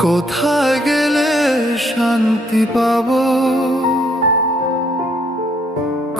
কোথায় গেলে শান্তি পাব?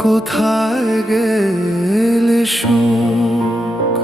কোথায় গেলে সুখ?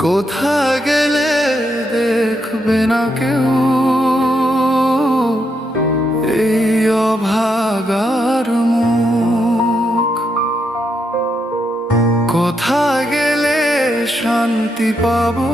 কোথায় গেলে দেখবে না কেউ? এই অভাগার মুখ। কোথায় গেলে শান্তি পাবো?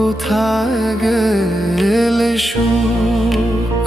কোথায় গেলে সুখ?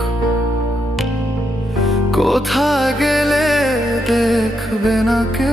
কোথায় গেলে দেখবে না কেউ?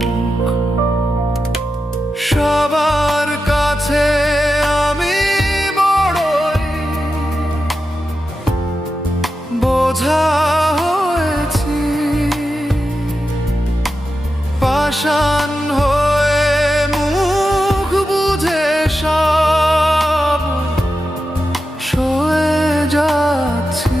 যাচ্ছি।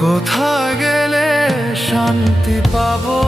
কোথায় গেলে শান্তি পাবো?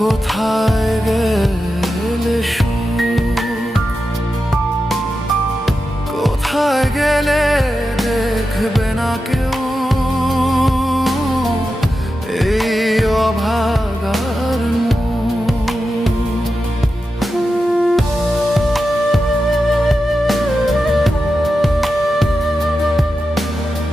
কোথায় গেলে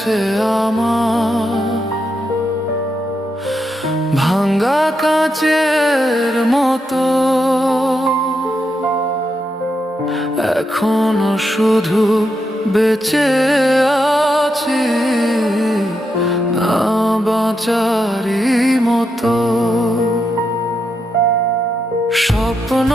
গেছে আমার। ভাঙ্গা কাচের মতো। এখনও শুধু বেঁচে আছি, না বাঁচারই মতো। স্বপ্ন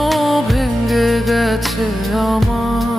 ভেঙে গেছে আমার।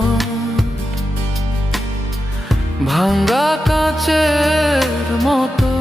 ভাঙ্গা কাচের মতো।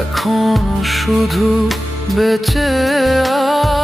এখন শুধু বেঁচে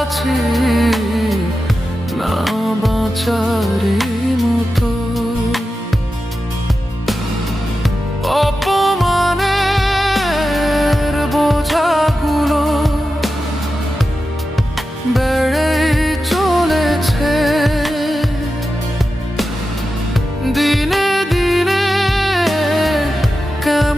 আছি।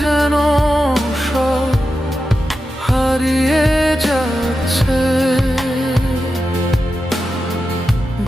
যেন সব হারিয়ে যাচ্ছে।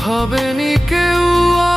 ভাবেনি কেউ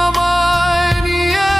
আমায় নিয়ে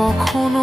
কখনো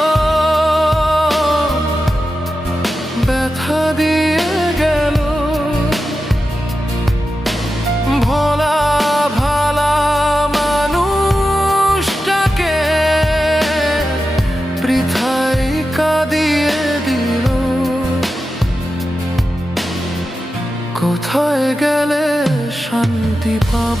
শান্তি পাব।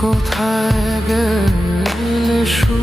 কোথায় গেলে সু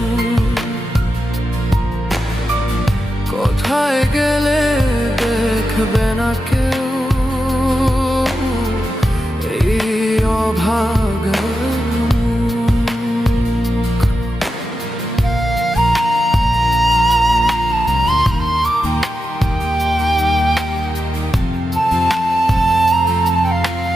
কোথায় গেলে দেখবে না কেউ?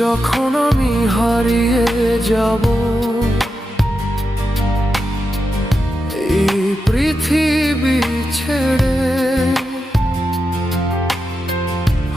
যখন আমি হারিয়ে যাব, এই পৃথিবী ছেড়ে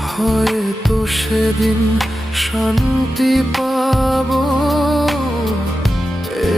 হয়তো সেদিন শান্তি পাব।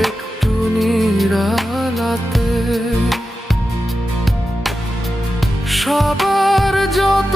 একটু নিরালাতে সবার যত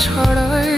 ছাড়াই।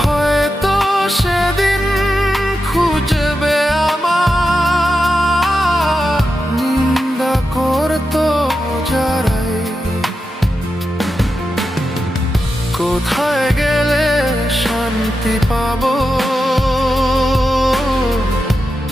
হয়তো সেদিন খুঁজবে আমার নিন্দা করতো যারাই। কোথায় গেলে শান্তি পাবো?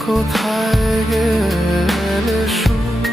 কোথায় গেলে সুখ?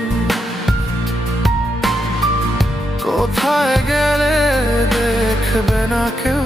কোথায় গেলে দেখবে না কেউ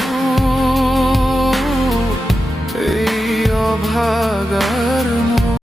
এই অভাগার